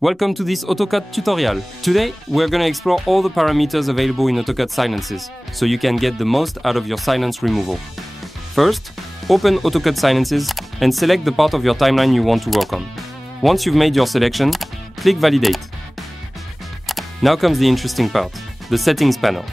Welcome to this AutoCut tutorial. Today, we're going to explore all the parameters available in AutoCut Silences, so you can get the most out of your silence removal. First, open AutoCut Silences and select the part of your timeline you want to work on. Once you've made your selection, click Validate. Now comes the interesting part, the Settings panel.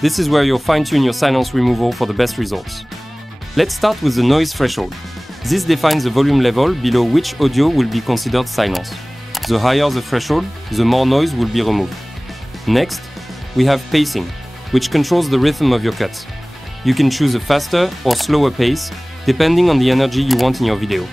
This is where you'll fine-tune your silence removal for the best results. Let's start with the noise threshold. This defines the volume level below which audio will be considered silence. The higher the threshold, the more noise will be removed. Next, we have pacing, which controls the rhythm of your cuts. You can choose a faster or slower pace, depending on the energy you want in your video.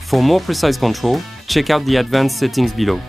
For more precise control, check out the advanced settings below.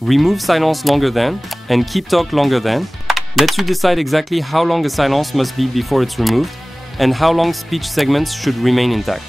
Remove silence longer than and keep talk longer than lets you decide exactly how long a silence must be before it's removed and how long speech segments should remain intact.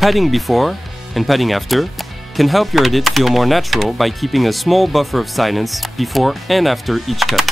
Padding before and padding after can help your edit feel more natural by keeping a small buffer of silence before and after each cut.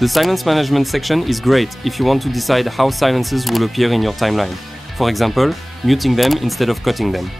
The silence management section is great if you want to decide how silences will appear in your timeline. For example, muting them instead of cutting them.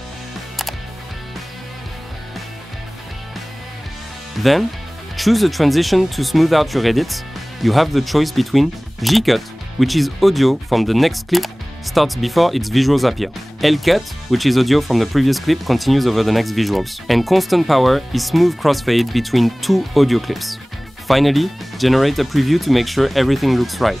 Then, choose a transition to smooth out your edits. You have the choice between J-Cut, which is audio from the next clip, starts before its visuals appear. L-Cut, which is audio from the previous clip, continues over the next visuals. And Constant Power is smooth crossfade between two audio clips. Finally, generate a preview to make sure everything looks right.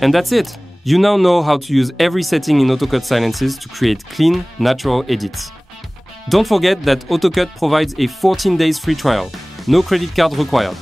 And that's it! You now know how to use every setting in AutoCut Silences to create clean, natural edits. Don't forget that AutoCut provides a 14 days free trial. No credit card required.